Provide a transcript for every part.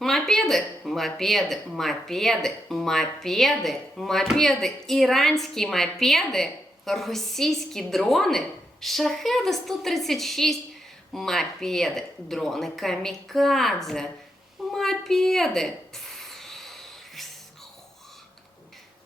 Мопеди, мопеди, мопеди, мопеди, мопеди, іранські мопеди, російські дрони, шахеди 136, мопеди, дрони камікадзе, мопеди.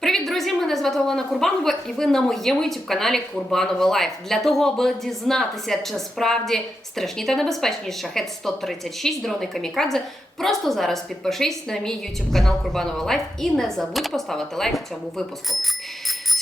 Привіт, друзі! Мене звати Олена Курбанова, і ви на моєму youtube каналі Курбанова Лайф. Для того, аби дізнатися, чи справді страшні та небезпечні шахет 136 дрони Камікадзе, просто зараз підпишись на мій youtube канал Курбанова Лайф і не забудь поставити лайк цьому випуску.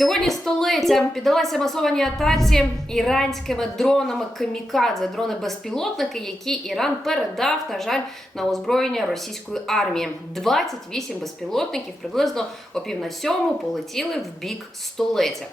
Сьогодні столиця піддалася масованій атаці іранськими дронами камікадзе, дрони безпілотники, які Іран передав, на жаль, на озброєння російської армії. 28 безпілотників приблизно о пів на сьому полетіли в бік столиці.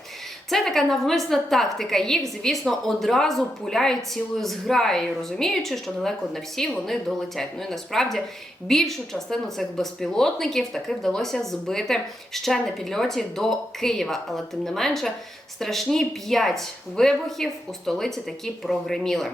Це така навмисна тактика. Їх, звісно, одразу пуляють цілою зграєю, розуміючи, що далеко не всі вони долетять. Ну і насправді більшу частину цих безпілотників таки вдалося збити ще на підльоті до Києва. Але тим не менше, страшні п'ять вибухів у столиці такі прогреміли.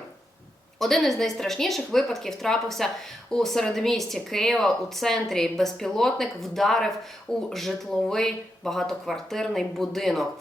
Один із найстрашніших випадків трапився у середмісті Києва у центрі. Безпілотник вдарив у житловий багатоквартирний будинок.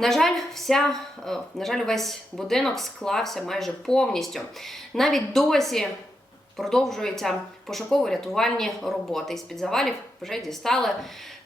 На жаль, вся е, на жаль, весь будинок склався майже повністю. Навіть досі продовжуються пошуково-рятувальні роботи. Із під завалів вже дістали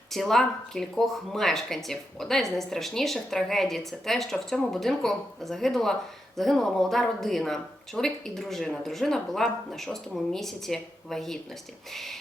тіла кількох мешканців. Одна із найстрашніших трагедій це те, що в цьому будинку загинула загинула молода родина, чоловік і дружина. Дружина була на шостому місяці вагітності.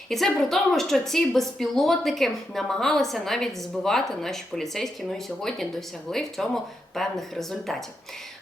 І це при тому, що ці безпілотники намагалися навіть збивати наші поліцейські. Ну і сьогодні досягли в цьому певних результатів.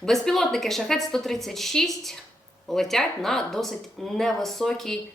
Безпілотники Шахет 136 летять на досить невисокій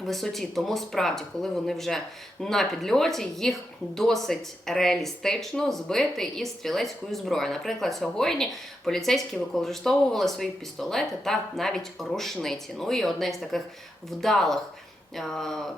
висоті. Тому справді, коли вони вже на підльоті, їх досить реалістично збити із стрілецькою зброєю. Наприклад, сьогодні поліцейські використовували свої пістолети та навіть рушниці. Ну і одне з таких вдалих. е,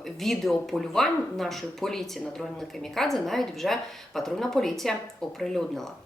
Відеополювань нашої поліції на дроні на камікадзе навіть вже патрульна поліція оприлюднила.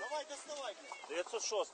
Давай, доставай. 906.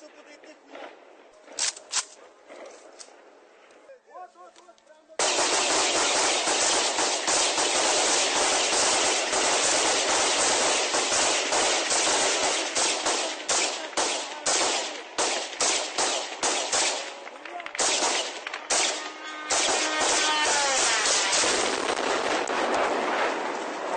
Зараз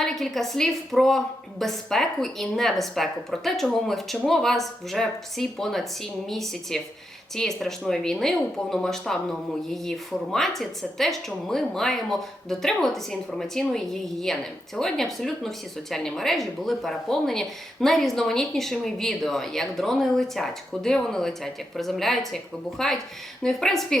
далі кілька слів про безпеку і небезпеку, про те, чого ми вчимо вас вже всі понад сім місяців цієї страшної війни у повномасштабному її форматі. Це те, що ми маємо дотримуватися інформаційної гігієни. Сьогодні абсолютно всі соціальні мережі були переповнені найрізноманітнішими відео, як дрони летять, куди вони летять, як приземляються, як вибухають. Ну і в принципі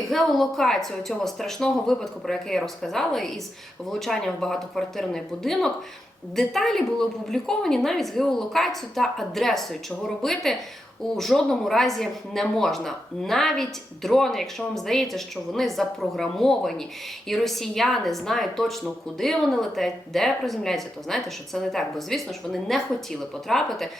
геолокацію цього страшного випадку, про який я розказала, із влучанням в багатоквартирний будинок. Деталі були опубліковані навіть з геолокацією та адресою, чого робити у жодному разі не можна. Навіть дрони, якщо вам здається, що вони запрограмовані, і росіяни знають точно, куди вони летять, де приземляються, то знаєте, що це не так, бо звісно ж вони не хотіли потрапити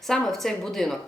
саме в цей будинок.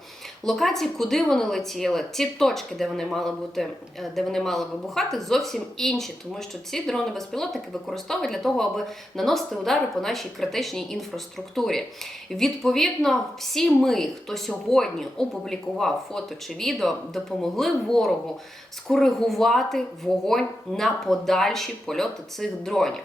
Локації, куди вони летіли, ті точки, де вони мали бути, е, де вони мали вибухати, зовсім інші, тому що ці дрони безпілотники використовують для того, аби наносити удари по нашій критичній інфраструктурі. Відповідно, всі ми, хто сьогодні опублікував фото чи відео, допомогли ворогу скоригувати вогонь на подальші польоти цих дронів.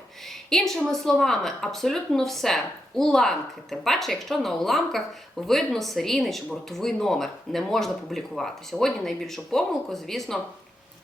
Іншими словами, абсолютно все. Уламки, тим паче, якщо на уламках видно серійний чи бортовий номер, не можна публікувати. Сьогодні найбільшу помилку, звісно,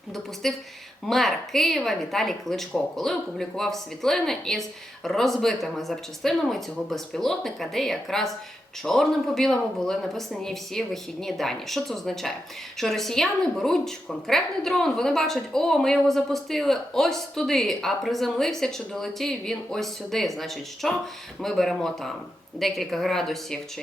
допустив мер Києва Віталій Кличко, коли опублікував світлини із розбитими запчастинами цього безпілотника, де якраз чорним по білому були написані всі вихідні дані. Що це означає? Що росіяни беруть конкретний дрон, вони бачать, о, ми його запустили ось туди, а приземлився чи долетів він ось сюди. Значить, що ми беремо там декілька градусів чи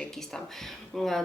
якісь там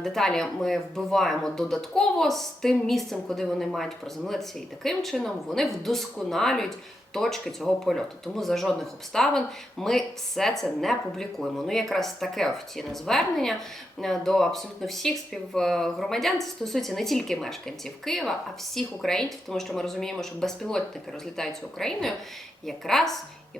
деталі ми вбиваємо додатково з тим місцем, куди вони мають приземлитися, і таким чином вони вдосконалюють точки цього польоту. Тому за жодних обставин ми все це не публікуємо. Ну, якраз таке офіційне звернення е, до абсолютно всіх співгромадян. Це стосується не тільки мешканців Києва, а всіх українців, тому що ми розуміємо, що безпілотники розлітаються Україною, якраз і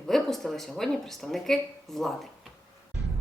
випустили сьогодні представники влади.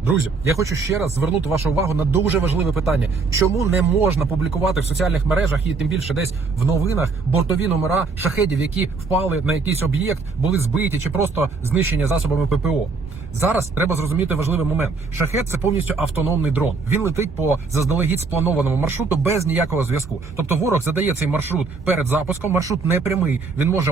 Друзі, я хочу ще раз звернути вашу увагу на дуже важливе питання: чому не можна публікувати в соціальних мережах і тим більше десь в новинах бортові номера шахедів, які впали на якийсь об'єкт, були збиті чи просто знищені засобами ППО. Зараз треба зрозуміти важливий момент. Шахет це повністю автономний дрон. Він летить по заздалегідь спланованому маршруту без ніякого зв'язку. Тобто ворог задає цей маршрут перед запуском. Маршрут не прямий. Він може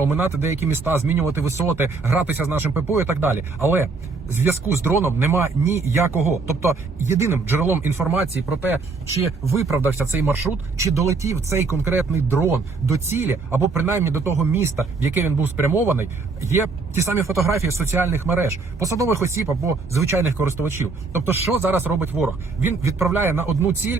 оминати деякі міста, змінювати висоти, гратися з нашим ППО і так далі. Але зв'язку з дроном нема ніякого. Тобто, єдиним джерелом інформації про те, чи виправдався цей маршрут, чи долетів цей конкретний дрон до цілі, або принаймні до того міста, в яке він був спрямований, є ті самі фотографії з соціальних мереж, посадових осіб або звичайних користувачів. Тобто, що зараз робить ворог? Він відправляє на одну ціль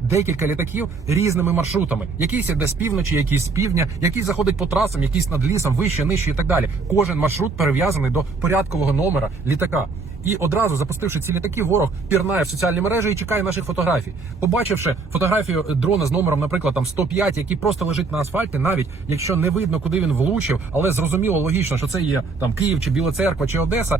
декілька літаків різними маршрутами. Якийсь іде з півночі, якийсь з півдня, якийсь заходить по трасам, якийсь над лісом, вище, нижче і так далі. Кожен маршрут перев'язаний до порядкового номера літака. І одразу запустивши ці літаки, ворог пірнає в соціальні мережі і чекає наших фотографій. Побачивши фотографію дрона з номером, наприклад, там 105, який просто лежить на асфальті, навіть якщо не видно, куди він влучив, але зрозуміло логічно, що це є там Київ чи Біла Церква чи Одеса.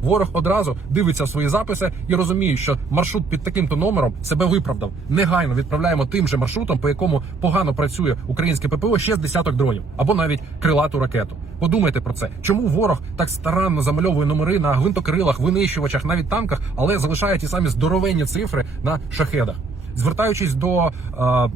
Ворог одразу дивиться в свої записи і розуміє, що маршрут під таким-то номером себе виправдав. Негайно відправляємо тим же маршрутом, по якому погано працює українське ППО, ще з десяток дронів або навіть крилату ракету. Подумайте про це. Чому ворог так старанно замальовує номери на гвинтокрилах, винищувачах, навіть танках, але залишає ті самі здоровенні цифри на шахедах, звертаючись до. е,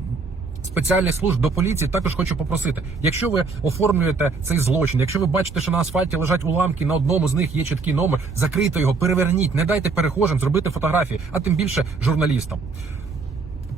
Спеціальних служб до поліції також хочу попросити, якщо ви оформлюєте цей злочин, якщо ви бачите, що на асфальті лежать уламки, на одному з них є чіткий номер, закрийте його, переверніть, не дайте перехожим зробити фотографії, а тим більше журналістам.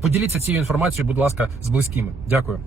Поділіться цією інформацією, будь ласка, з близькими. Дякую.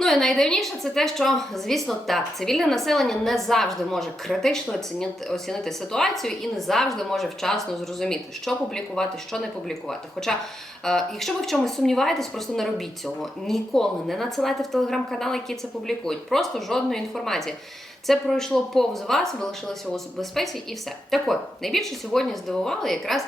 Ну і найдивніше це те, що звісно так, цивільне населення не завжди може критично оцінити, оцінити ситуацію і не завжди може вчасно зрозуміти, що публікувати, що не публікувати. Хоча, е, якщо ви в чомусь сумніваєтесь, просто не робіть цього. Ніколи не надсилайте в телеграм-канал, які це публікують. Просто жодної інформації. Це пройшло повз вас, ви лишилися у безпеці і все. Так от, найбільше сьогодні здивували якраз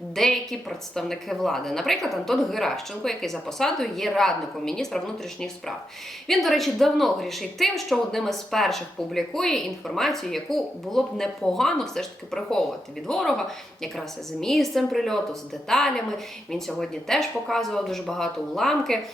деякі представники влади. Наприклад, Антон Геращенко, який за посадою є радником міністра внутрішніх справ. Він, до речі, давно грішить тим, що одним із перших публікує інформацію, яку було б непогано все ж таки приховувати від ворога, якраз з місцем прильоту, з деталями. Він сьогодні теж показував дуже багато уламки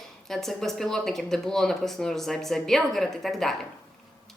цих безпілотників, де було написано за, Белгород і так далі.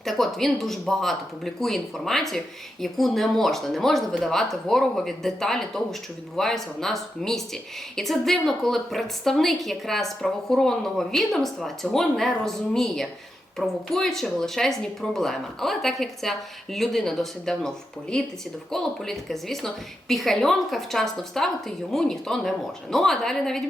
Так от він дуже багато публікує інформацію, яку не можна. Не можна видавати ворогові деталі того, що відбувається в нас в місті. І це дивно, коли представник якраз правоохоронного відомства цього не розуміє. Провокуючи величезні проблеми. Але так як ця людина досить давно в політиці, довкола політики, звісно, піхальонка вчасно вставити йому ніхто не може. Ну а далі навіть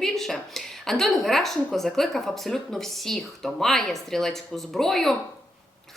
більше. Антон Геращенко закликав абсолютно всіх, хто має стрілецьку зброю,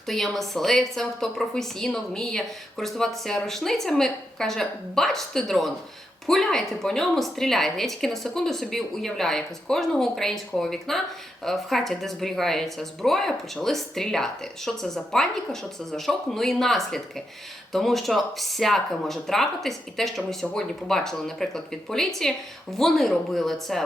хто є мисливцем, хто професійно вміє користуватися рушницями, каже: бачите дрон. Пуляйте по ньому, стріляйте. Я тільки на секунду собі уявляю, як з кожного українського вікна е, в хаті, де зберігається зброя, почали стріляти. Що це за паніка, що це за шок, ну і наслідки. Тому що всяке може трапитись, і те, що ми сьогодні побачили, наприклад, від поліції, вони робили це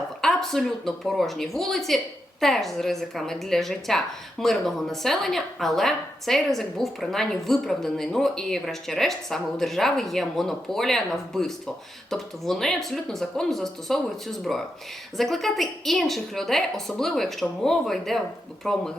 в абсолютно порожній вулиці. Теж з ризиками для життя мирного населення, але цей ризик був принаймні виправданий. Ну і, врешті-решт, саме у держави є монополія на вбивство. Тобто вони абсолютно законно застосовують цю зброю. Закликати інших людей, особливо якщо мова йде про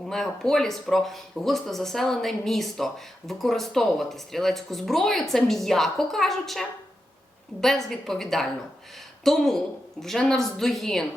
мегаполіс, про густо заселене місто, використовувати стрілецьку зброю, це м'яко кажучи, безвідповідально. Тому вже навздогін е,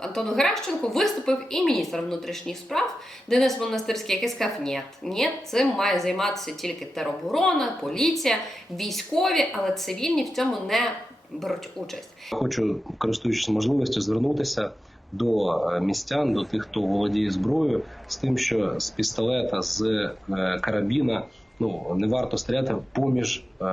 Антону Геращенку виступив і міністр внутрішніх справ Денис Монастирський, який сказав, ні, ні, цим має займатися тільки тероборона, поліція, військові, але цивільні в цьому не беруть участь. Хочу, користуючись можливістю, звернутися до е, містян, до тих, хто володіє зброєю, з тим, що з пістолета, з е, карабіна. Ну не варто стріляти поміж е,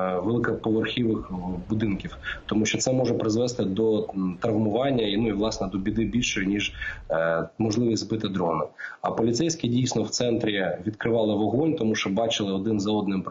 великоповерхівих будинків, тому що це може призвести до травмування і ну і власне до біди більшої ніж е, можливість збити дрона. А поліцейські дійсно в центрі відкривали вогонь, тому що бачили один за одним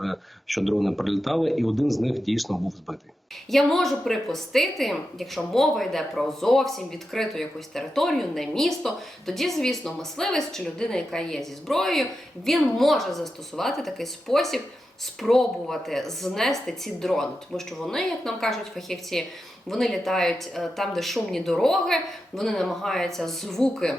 що дрони прилітали, і один з них дійсно був збитий. Я можу припустити, якщо мова йде про зовсім відкриту якусь територію, не місто, тоді, звісно, мисливець чи людина, яка є зі зброєю, він може застосувати такий спосіб спробувати знести ці дрони, тому що вони, як нам кажуть фахівці, вони літають е, там, де шумні дороги, вони намагаються звуки.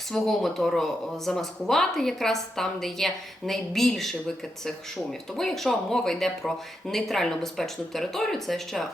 Свого мотору замаскувати якраз там, де є найбільший викид цих шумів. Тому, якщо мова йде про нейтрально безпечну територію, це ще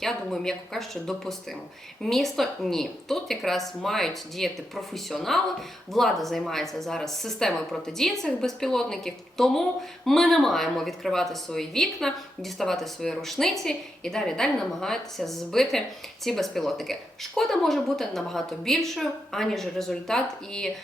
я думаю, м'яко кажучи, допустимо. Місто ні. Тут якраз мають діяти професіонали. Влада займається зараз системою протидії цих безпілотників. Тому ми не маємо відкривати свої вікна, діставати свої рушниці і далі далі намагатися збити ці безпілотники. Шкода може бути набагато більшою, аніж результат і е,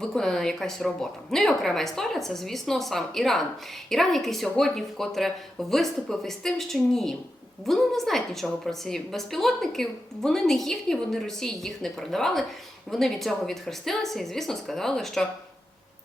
виконана якась робота. Ну і окрема історія це, звісно, сам Іран. Іран, який сьогодні вкотре виступив із тим, що ні. Вони не знають нічого про ці безпілотники, вони не їхні, вони Росії їх не продавали. Вони від цього відхрестилися і, звісно, сказали, що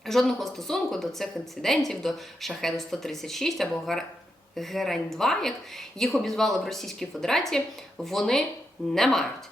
жодного стосунку до цих інцидентів, до шахеду 136 або Герань 2 як їх обізвали в Російській Федерації, вони не мають.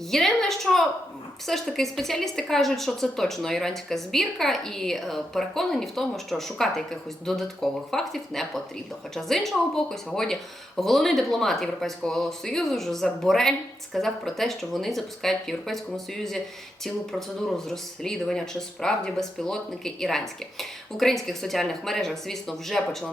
Єдине, що все ж таки спеціалісти кажуть, що це точно іранська збірка, і е, переконані в тому, що шукати якихось додаткових фактів не потрібно. Хоча з іншого боку, сьогодні головний дипломат Європейського союзу Жозеп Борель сказав про те, що вони запускають в Європейському Союзі цілу процедуру з розслідування, чи справді безпілотники іранські в українських соціальних мережах. Звісно, вже почали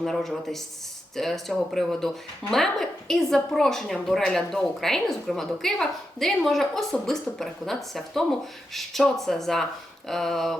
народжуватись з цього приводу меми із запрошенням Бореля до України, зокрема до Києва, де він може особисто переконатися в тому, що це за е,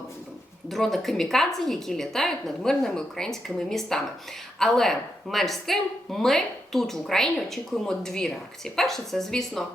дрони камікадзе, які літають над мирними українськими містами. Але менш з тим, ми тут в Україні очікуємо дві реакції. Перше, це звісно.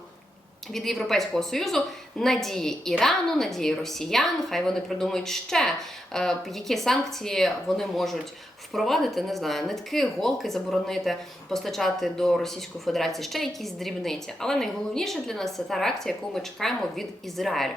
Від Європейського союзу надії Ірану, надії росіян. Хай вони придумають ще, е, які санкції вони можуть впровадити. Не знаю, нитки, голки заборонити постачати до Російської Федерації, ще якісь дрібниці. Але найголовніше для нас це та реакція, яку ми чекаємо від Ізраїлю.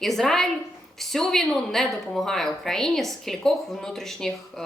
Ізраїль всю війну не допомагає Україні з кількох внутрішніх. е,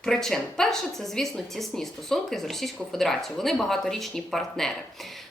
Причин перше, це звісно тісні стосунки з Російською Федерацією. Вони багаторічні партнери.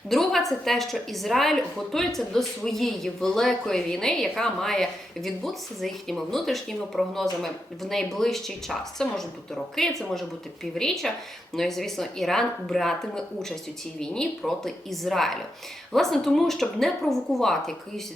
Друга, це те, що Ізраїль готується до своєї великої війни, яка має відбутися за їхніми внутрішніми прогнозами в найближчий час. Це можуть бути роки, це може бути півріччя. Ну і звісно, Іран братиме участь у цій війні проти Ізраїлю. Власне, тому щоб не провокувати якийсь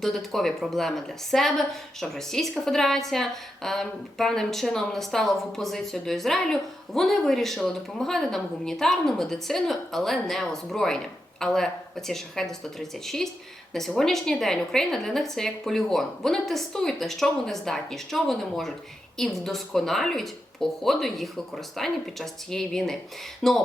додаткові проблеми для себе, щоб Російська Федерація е, певним чином не стала в опозицію до Ізраїлю, вони вирішили допомагати нам гуманітарно, медициною, але не озброєнням. Але оці шахеди 136 на сьогоднішній день Україна для них це як полігон. Вони тестують на що вони здатні, що вони можуть, і вдосконалюють по ходу їх використання під час цієї війни. Ну а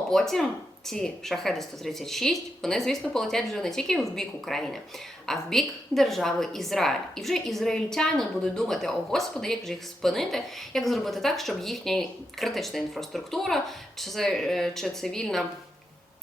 потім ці шахеди 136, вони, звісно, полетять вже не тільки в бік України, а в бік держави Ізраїль. І вже ізраїльтяни будуть думати: о господи, як же їх спинити, як зробити так, щоб їхня критична інфраструктура чи, чи цивільна.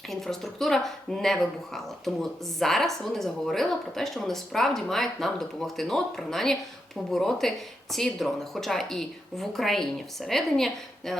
Інфраструктура не вибухала. Тому зараз вони заговорили про те, що вони справді мають нам допомогти. Ну, от принаймні побороти ці дрони. Хоча і в Україні всередині е,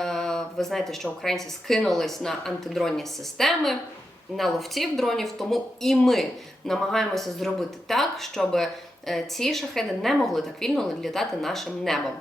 ви знаєте, що українці скинулись на антидронні системи, на ловців дронів, тому і ми намагаємося зробити так, щоб е, ці шахеди не могли так вільно літати нашим небом.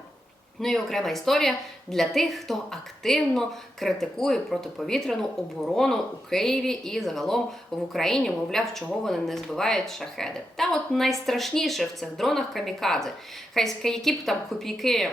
Ну і окрема історія для тих, хто активно критикує протиповітряну оборону у Києві і загалом в Україні, мовляв, чого вони не збивають шахеди. Та от найстрашніше в цих дронах камікадзе. Хай які б там копійки е,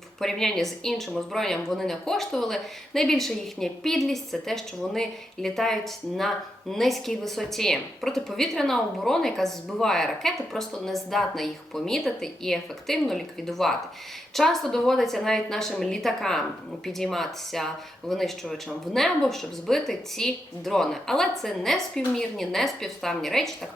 в порівнянні з іншим озброєнням вони не коштували. Найбільша їхня підлість це те, що вони літають на низькій висоті. Протиповітряна оборона, яка збиває ракети, просто не здатна їх помітити і ефективно ліквідувати. Часто доводиться навіть нашим літакам підійматися винищувачам в небо, щоб збити ці дрони. Але це не співмірні, не співставні речі, так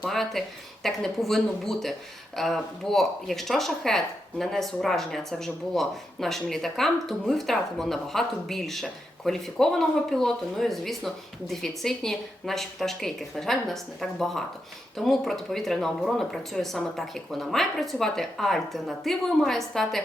мати, так не повинно бути. Е, Бо якщо шахет нанесе ураження, це вже було нашим літакам, то ми втратимо набагато більше кваліфікованого пілоту. Ну і звісно, дефіцитні наші пташки, яких на жаль в нас не так багато. Тому протиповітряна оборона працює саме так, як вона має працювати. А альтернативою має стати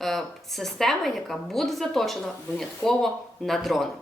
е, система, яка буде заточена винятково на дрони.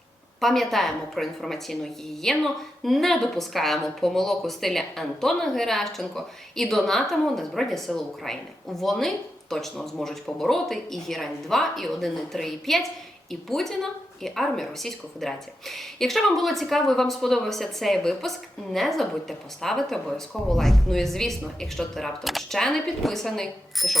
Пам'ятаємо про інформаційну гігієну, не допускаємо помилок у стилі Антона Геращенко і донатимо на Збройні Сили України. Вони точно зможуть побороти і Гірань 2, і 1, і 3, і 5, і Путіна, і армію Російської Федерації. Якщо вам було цікаво і вам сподобався цей випуск, не забудьте поставити обов'язково лайк. Ну і звісно, якщо ти раптом ще не підписаний, ти що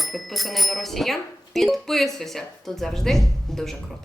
підписаний на росіян? Підписуйся! Тут завжди дуже круто.